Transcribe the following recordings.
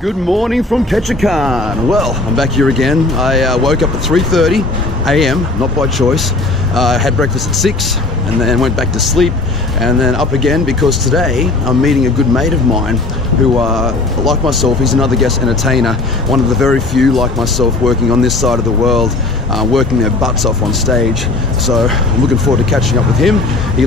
Good morning from Ketchikan. Well, I'm back here again. I uh, woke up at 3:30 a.m. not by choice. Uh, had breakfast at six, and then went back to sleep, and then up again because today I'm meeting a good mate of mine who, uh, like myself, he's another guest entertainer, one of the very few like myself working on this side of the world, uh, working their butts off on stage. So I'm looking forward to catching up with him. He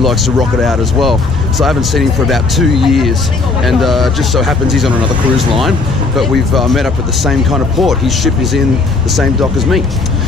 likes to rock it out as well. So I haven't seen him for about two years, and uh, just so happens he's on another cruise line, but we've uh, met up at the same kind of port. His ship is in the same dock as me.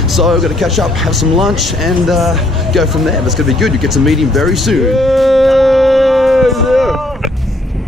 So I've got to catch up, have some lunch, and uh, go from there. But it's going to be good. You get to meet him very soon.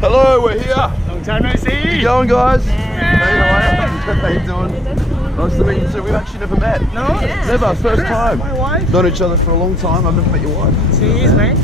Hello, we're here. Long time no see. How you going, guys? Hey, how are you? How you doing? Nice to meet you too. We've actually never met. No? Never, first time. My wife. Known each other for a long time. I've never met your wife. Two years, mate.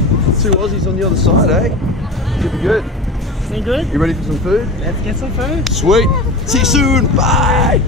Two Aussies on the other side, eh? Should be good. You good? You ready for some food? Let's get some food. Sweet. See you soon. Bye.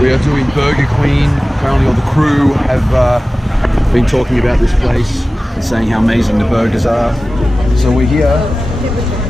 We are doing Burger Queen. Apparently, all the crew have uh, been talking about this place and saying how amazing the burgers are. So we're here,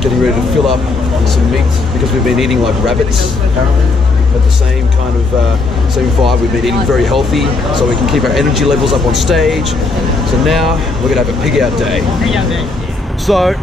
getting ready to fill up on some meat because we've been eating like rabbits, apparently. But the same kind of uh, same vibe. We've been eating very healthy, so we can keep our energy levels up on stage. So now we're gonna have a pig out day. So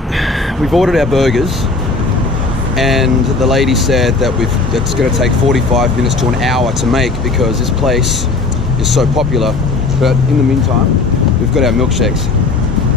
we've ordered our burgers, and the lady said that we've it's going to take 45 minutes to an hour to make because this place is so popular. But in the meantime, we've got our milkshakes.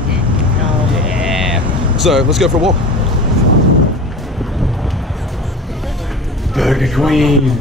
Yeah. So let's go for a walk. Burger Queen.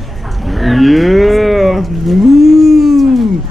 Yeah. Woo.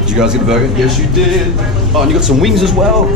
Did you guys get a burger? Yes, you did. Oh, and you got some wings as well.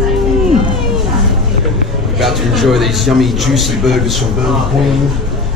To enjoy these yummy, juicy burgers from Burger Queen.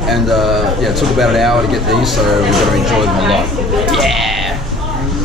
And uh, yeah, it took about an hour to get these, so we're going to enjoy them a lot. Yeah!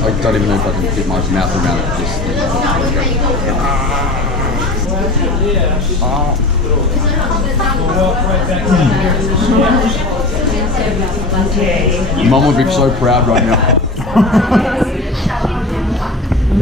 I don't even know if I can get my mouth around this thing. Mum would be so proud right now.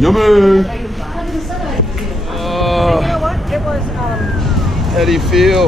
Yummy! Oh, You know what? It was um, how do you feel?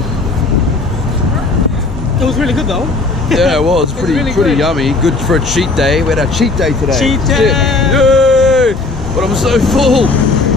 It was really good though. Yeah, well, it's pretty really pretty good. yummy. Good for a cheat day. We had our cheat day today. Cheat day. Yay! But I'm so full.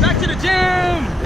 Back to the gym.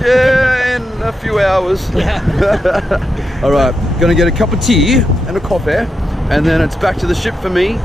Yeah, in a few hours. Yeah. All right, gonna get a cup of tea and a coffee, and then it's back to the ship for me.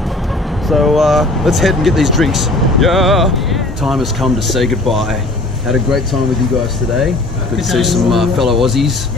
So uh, let's head and get these drinks. Yeah. Time has come to say goodbye. Had a great time with you guys today. Good to see some uh, fellow Aussies.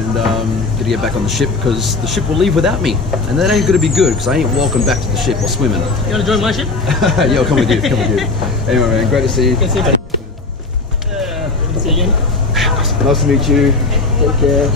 And um, gonna get back on the ship because the ship will leave without me, and that ain't gonna be good because I ain't walking back to the ship or swimming. You wanna join my ship? yeah, I'll come with you. Come with you. Anyway, man, great to see you. Good to see you. Uh, good to see you again. Nice to meet you. Take care.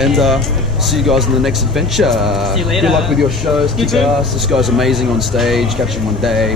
And uh, see you guys in the next adventure. See you later. Good luck with your shows. You ass. This guy's amazing on stage. Catch him one day.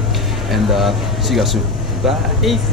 And uh, see you guys soon. Bye. Peace.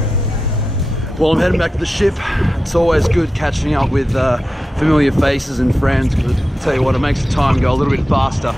Well, I'm heading back to the ship. It's always good catching up with uh, familiar faces and friends. Because I tell you what, it makes the time go a little bit faster.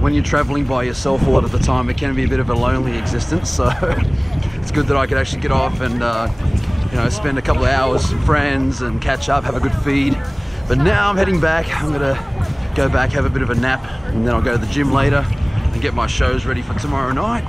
When you're traveling by yourself a lot of the time, it can be a bit of a lonely existence. So it's good that I could actually get off and uh, you know spend a couple of hours with friends and catch up, have a good feed. But now I'm heading back. I'm gonna go back, have a bit of a nap, and then I'll go to the gym later and get my shows ready for tomorrow night.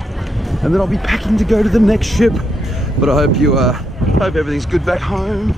And then I'll be packing to go to the next ship. But I hope you uh, hope everything's good back home.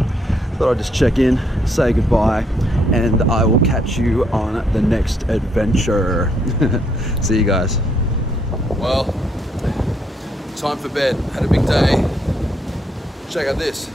Thought I'd just check in, say goodbye, and I will catch you on the next adventure. See you guys. Well, time for bed. Had a big day. Check out this.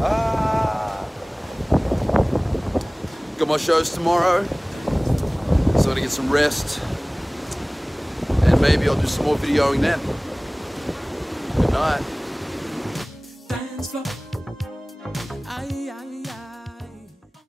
Ah. Got my shows tomorrow, so I'm gonna get some rest, and maybe I'll do some more videoing then. Good night.